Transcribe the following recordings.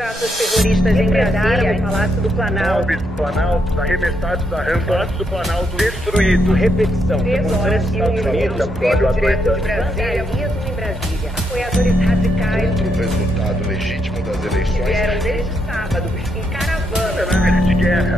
atos terroristas em Brasília, no Palácio do Planalto. Móveis do Planalto, arremessados da rampa, Palácio do Planalto destruído. Repetição. Três horas e um minuto. Pelo direto de Brasília. Vandalismo em Brasília. Apoiadores radicais. Outro resultado legítimo das eleições. Vieram desde sábado, em caravana. Cenário de guerra.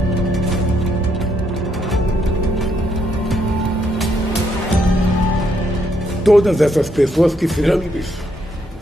Todas essas pessoas que fizeram isso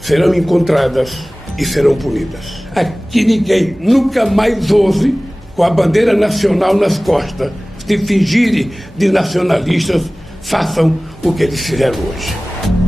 serão encontradas e serão punidas. Aqui ninguém nunca mais ouse, com a bandeira nacional nas costas, se fingirem de nacionalistas, façam o que eles fizeram hoje.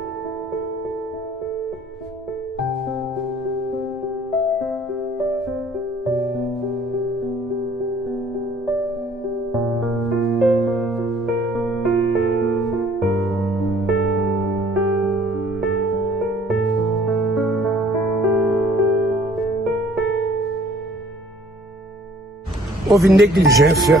Houve negligência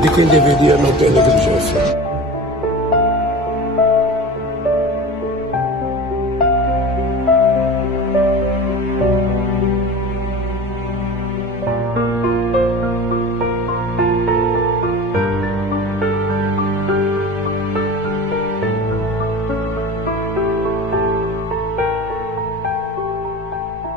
de quem deveria não ter negligência.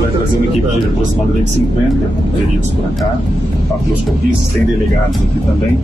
Gente vai trazer uma equipe de aproximadamente 50 peritos para cá, papiloscopistas, tem delegados aqui também.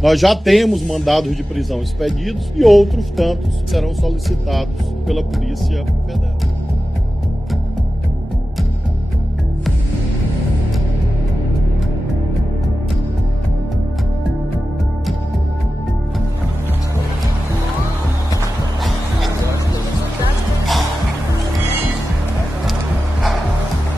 Nós já temos mandados de prisão expedidos e outros tantos serão solicitados pela Polícia Federal.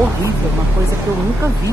Horrível, uma coisa que eu nunca vi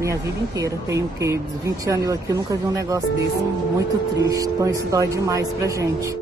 minha vida inteira. Tenho o quê? 20 anos eu aqui, eu nunca vi um negócio desse. Muito triste. Então isso dói demais pra gente.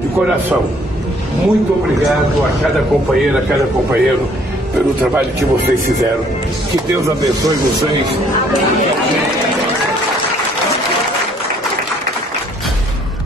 De coração, muito obrigado a cada companheira, a cada companheiro pelo trabalho que vocês fizeram. Que Deus abençoe vocês.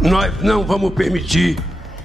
Nós não vamos permitir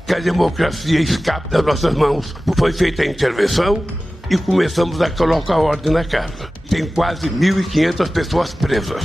que a democracia escape das nossas mãos. Foi feita a intervenção e começamos a colocar ordem na casa. Tem quase 1.500 pessoas presas.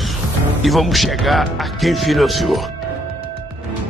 E vamos chegar a quem financiou.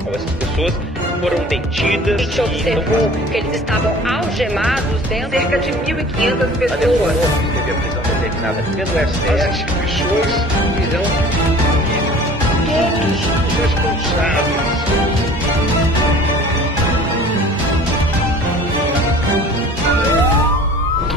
Essas pessoas foram detidas. A gente observou que eles estavam algemados dentro de cerca de 1.500 pessoas. Teve a prisão determinada pelo STF. As instituições irão todos os responsáveis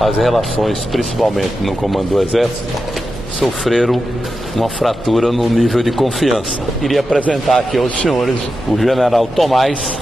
As relações, principalmente no comando do Exército, sofreram uma fratura no nível de confiança. Queria apresentar aqui aos senhores o general Tomás,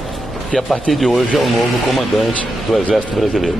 que a partir de hoje é o novo comandante do Exército Brasileiro.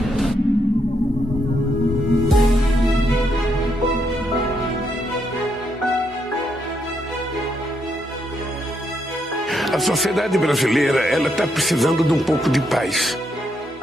A sociedade brasileira ela está precisando de um pouco de paz.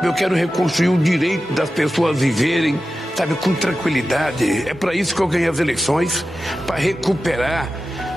Eu quero reconstruir o direito das pessoas viverem, sabe, com tranquilidade. É para isso que eu ganhei as eleições, para recuperar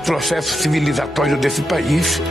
o processo civilizatório desse país.